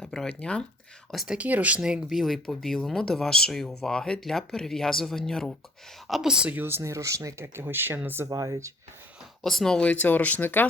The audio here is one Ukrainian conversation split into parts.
Доброго дня! Ось такий рушник білий по білому до вашої уваги для перев'язування рук. Або союзний рушник, як його ще називають. Основою цього рушника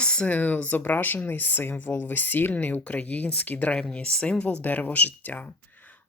зображений символ, весільний, український, древній символ дерево життя.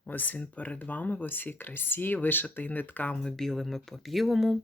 Ось він перед вами в усій красі, вишитий нитками білими по білому.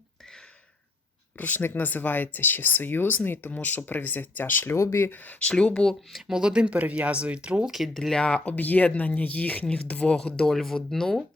Рушник називається ще союзний, тому що при взяття шлюбі, шлюбу молодим перев'язують руки для об'єднання їхніх двох доль в одну,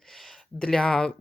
для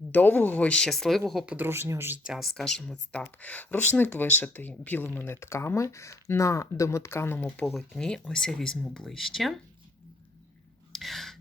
довгого і щасливого подружнього життя, скажімо так. Рушник вишитий білими нитками на домотканому полотні. Ось я візьму ближче,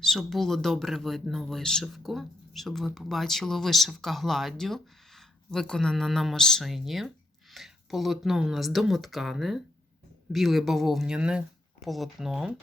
щоб було добре видно вишивку, щоб ви побачили вишивка гладдю виконана на машині. Полотно у нас домоткане, біле бавовняне полотно.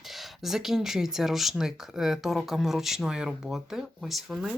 Закінчується рушник е, тороками ручної роботи. Ось вони.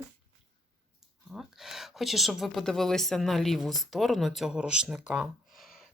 Так. Хочу, щоб ви подивилися на ліву сторону цього рушника.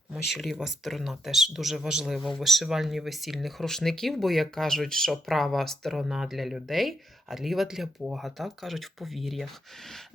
Тому що ліва сторона теж дуже важлива у вишивальні весільних рушників, бо як кажуть, що права сторона для людей, а ліва для Бога, так кажуть в повір'ях.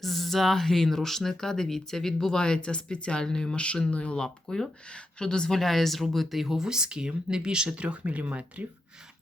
Загин рушника, дивіться, відбувається спеціальною машинною лапкою, що дозволяє зробити його вузьким, не більше 3 мм.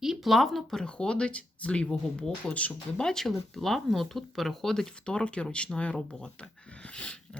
І плавно переходить з лівого боку, от щоб ви бачили, плавно тут переходить в тороки ручної роботи.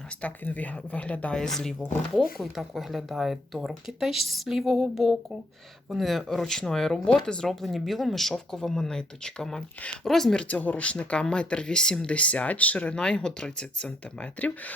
Ось так він виглядає з лівого боку, і так виглядає тороки теж з лівого боку. Вони ручної роботи зроблені білими шовковими ниточками. Розмір цього рушника 1,80 м, ширина його 30 см.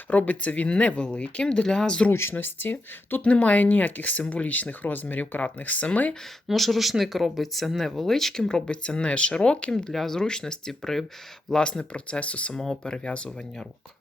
Робиться він невеликим для зручності. Тут немає ніяких символічних розмірів кратних 7, тому що рушник робиться невеличким, робиться не широким для зручності при власне процесу самого перев'язування рук.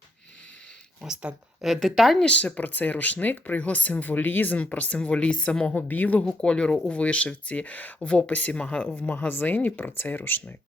Ось так. Е, Детальніше про цей рушник, про його символізм, про символізм самого білого кольору у вишивці в описі в магазині про цей рушник.